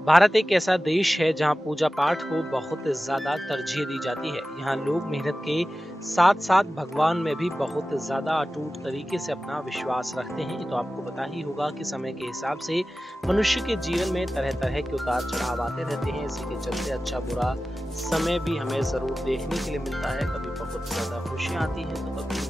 भारत एक ऐसा देश है जहाँ पूजा पाठ को बहुत ज़्यादा तरजीह दी जाती है। यहाँ लोग मेहनत के साथ साथ भगवान में भी बहुत ज़्यादा अटूट तरीके से अपना विश्वास रखते हैं। तो आपको पता ही होगा कि समय के हिसाब से मनुष्य के जीवन में तरह तरह के उतार चढ़ाव आते रहते हैं। इसी के चलते अच्छा बुरा समय भी हमें ज़रूर देखने के लिए मिलता है। कभी बहुत ज़्यादा खुशियाँ आती हैं तो कभी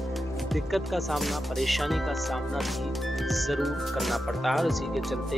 दिक्कत का सामना, परेशानी का सामना भी ज़रूर करना पड़ता है और इसी के चलते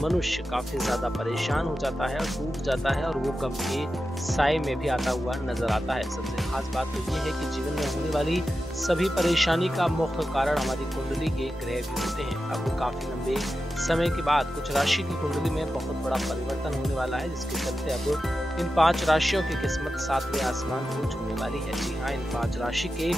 मनुष्य काफ़ी ज़्यादा परेशान हो जाता है और टूट जाता है और वो गम के साय में भी आता हुआ नज़र आता है। सबसे खास बात तो ये है कि जीवन में होने वाली सभी परेशानी का मुख्य कारण हमारी कुंडली के ग्रह भी होते हैं। अब काफ़ी लंबे समय के बाद कुछ राशि की कुंडली में बहुत बड़ा परिवर्तन होने वाला है, जिसके चलते अब इन पाँच राशियों की किस्मत सातवें आसमान को छूने वाली है। जी हाँ इन पाँच राशि के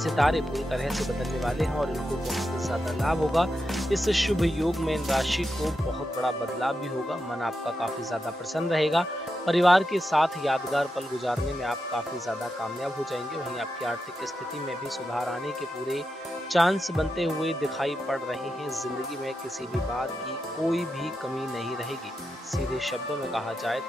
सितारे पूरी तरह से बदलने वाले हैं और इनको बहुत ज़्यादा लाभ होगा। इस शुभ योग में इन राशि को बहुत बड़ा बदलाव भी होगा, मन आपका काफ़ी ज़्यादा प्रसन्न रहेगा। परिवार के साथ यादगार पल गुजारने में आप काफ़ी ज़्यादा कामयाब हो जाएँगे, वहीं आपकी आर्थिक स्थिति में भी सुधार आने के पूरे चांस बनते हुए दिखाई पड़ रहे हैं। ज़िंदगी में किसी भी बात की कोई भी कमी नहीं रहेगी। सीधे शब्दों में कहा जाए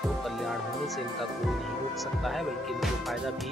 तो कल्याण होने से इनका कोई नहीं रोक सकता है, बल्कि इनको फ़ायदा भी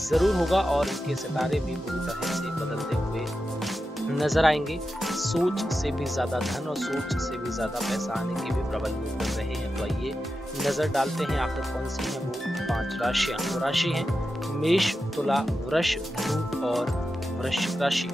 ज़रूर होगा और इनके सितारे भी पूरी तरह से बदलते नज़र आएँगे। सोच से भी ज़्यादा धन और सोच से भी ज़्यादा पैसा आने के भी प्रबल योग बन रहे हैं। तो आइए नज़र डालते हैं आखिर कौन सी है वो पाँच राशियाँ। वो राशि है, मेष, तुला, वृष, धनु और वृश्चिक राशि।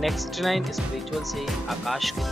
नेक्स्ट नाइन स्पिरिचुअल से आकाश की